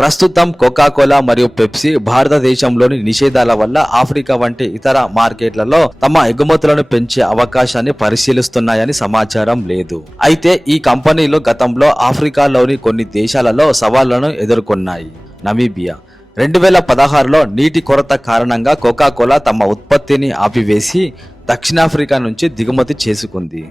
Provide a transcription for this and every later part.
ప్రస్తుతం కోకాకోలా మరియు పెప్సీ భారతదేశంలోని నిషేధాల వల్ల ఆఫ్రికా వంటి ఇతర మార్కెట్లలో తమ ఎగుమతులను పెంచే అవకాశాన్ని పరిశీలిస్తున్నాయని సమాచారం లేదు. అయితే ఈ కంపెనీలు గతంలో ఆఫ్రికాలోని కొన్ని దేశాలలో సవాళ్ళను ఎదుర్కొన్నాయి. నమీబియా రెండు వేల పదహారులో నీటి కొరత కారణంగా కోకాకోలా తమ ఉత్పత్తిని ఆపివేసి దక్షిణాఫ్రికా నుంచి దిగుమతి చేసుకుంది.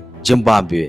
జింబాబ్వే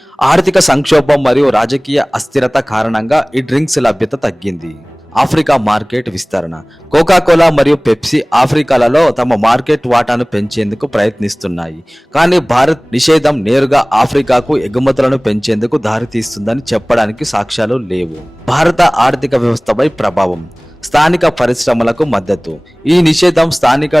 ఆర్థిక సంక్షోభం మరియు రాజకీయ అస్థిరత కారణంగా ఈ డ్రింక్స్ లభ్యత తగ్గింది. ఆఫ్రికా మార్కెట్ విస్తరణ. కోకాకోలా మరియు పెప్సీ ఆఫ్రికాలలో తమ మార్కెట్ వాటాను పెంచేందుకు ప్రయత్నిస్తున్నాయి. కానీ భారత్ నిషేధం నేరుగా ఆఫ్రికాకు ఎగుమతులను పెంచేందుకు దారితీస్తుందని చెప్పడానికి సాక్ష్యాలు లేవు. భారత ఆర్థిక వ్యవస్థపై ప్రభావం. స్థానిక పరిశ్రమలకు మద్దతు. ఈ నిషేధం స్థానిక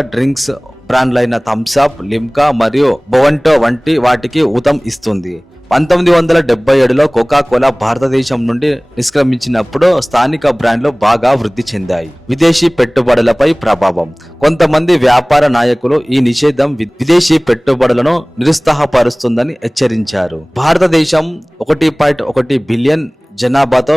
డ్రింక్స్ బ్రాండ్లైన థమ్సప్ లిమ్కా మరియు బొవంటో వంటి వాటికి ఊతం ఇస్తుంది. పంతొమ్మిది వందల డెబ్బై ఏడులో కోకా కోలా భారతదేశం నుండి నిష్క్రమించినప్పుడు స్థానిక బ్రాండ్లు బాగా వృద్ధి చెందాయి. విదేశీ పెట్టుబడులపై ప్రభావం. కొంతమంది వ్యాపార నాయకులు ఈ నిషేధం విదేశీ పెట్టుబడులను నిరుత్సాహపరుస్తుందని హెచ్చరించారు. భారతదేశం ఒకటి పాయింట్ ఒకటి బిలియన్ జనాభాతో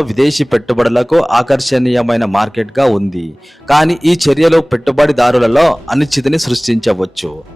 విదేశీ పెట్టుబడులకు ఆకర్షణీయమైన మార్కెట్గా ఉంది. కానీ ఈ చర్యలు పెట్టుబడిదారులలో అనిశ్చితిని సృష్టించవచ్చు.